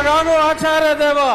ఎలాగాను ఆచార్యదేవా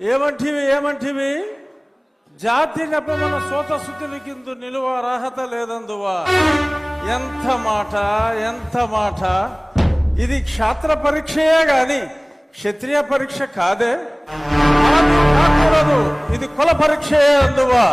ఏమంటివి ఏమంటివి? జాతి నెపమన సోత శుద్ధుని కింద నిలువ అర్హత లేదందువా. ఎంత మాట ఎంత మాట. ఇది క్షాత్ర పరీక్షయే గాని క్షత్రియ పరీక్ష కాదే. కాకూడదు ఇది కుల పరీక్షయే అందువా.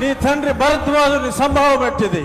నీ తండ్రి భరద్వాజుని సంభావం ఎట్టిది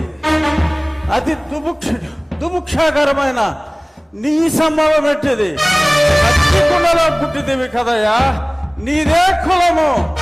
అతి దుభుక్ష దుభుక్షాకరమైన నీ సంభవం ఎట్టిది? అగ్నికుండలో పుట్టిదివి కదయ్యా. నీదే కులము.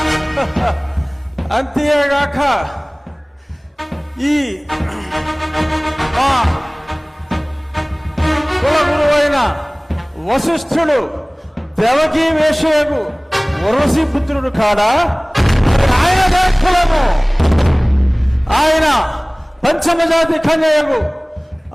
అంతేగాక ఈ మా కుల గురువైన వశిష్ఠుడు దేవకీ వేషయకు వరసి పుత్రుడు కాడా? ఆయనదే కులము. ఆయన పంచమజాతి కన్యకు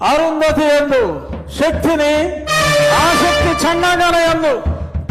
అరుంధతి ఎందు శక్తిని ఆ శక్తి చండాగాలయందు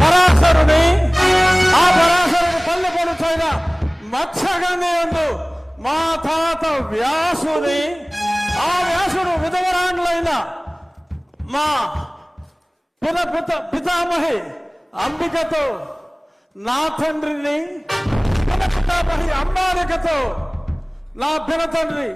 పరాశరుని ఆ పరాశరుని పల్లె పలుచైన మత్స్యగంధియందు మా తాత వ్యాసుని ఆ వ్యాసుడు విధవరాండ్లైన మా పిత పిత పితామహి అంబికతో నా తండ్రిని పిన పితామహి అంబాలికతో నా పినతండ్రి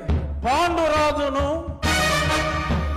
పాండురాజును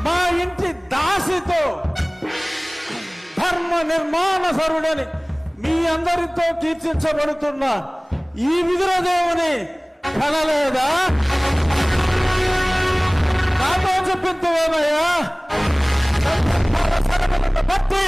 మా ఇంటి దాసితో ధర్మ నిర్మాణ సరుడని మీ అందరితో కీర్తించబడుతున్న ఈ విదురదేవుని కనలేదా? నాతో చెప్పిందేమయ్యా భక్తి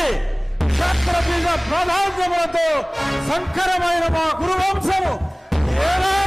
క్షత్రబీజ ప్రాధాన్యములతో సంకరమైన మా గురువంశము ఏనాడో